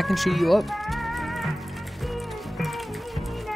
I can shoot you up.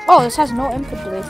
Oh, this has no input. Everyone!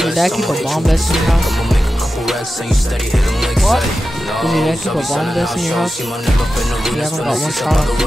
Did that keep a bomb vest in your house? What? Did that keep a bomb vest in your house? You haven't got one shot off me.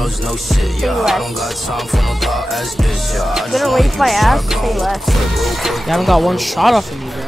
Gonna raise my ass? Say less. You haven't got one shot off of me, bro.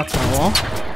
That's my wall.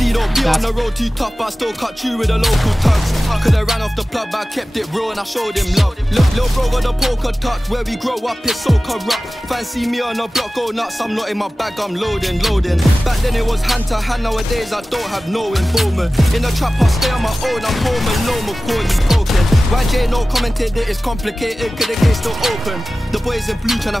See, don't be on the road too tough, but I still cut you with a local touch. Could've ran off the plug, but I kept it real and I showed him love. Look, little bro got the poker touch, where we grow up is so corrupt. Fancy me on the block, go nuts, I'm not in my bag, I'm loading, loading. Back then it was hand to hand, nowadays I don't have no involvement. In the trap, I stay on my own, I'm home alone, Macaulay Culkin. YJ no commented that it's complicated, cause the case still open. The boys in blue trying to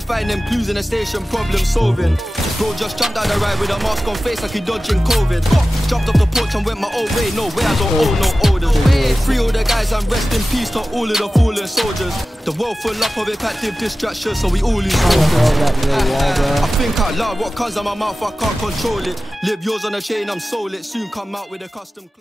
find them clues in the station, problem solving. Bro just jumped out the ride with a mask on face like he dodging COVID. Jumped off the porch and went my own way, no way, I don't owe no orders. Free all the guys and rest in peace to all of the fallen soldiers. The world full up of impactive distractions, so we all lose focus. Love that little wall, I think I loud, what comes out my mouth, I can't control it. Live yours on a chain, I'm sold it. Soon come out with a custom.